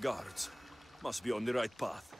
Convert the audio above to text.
Guards. Must be on the right path.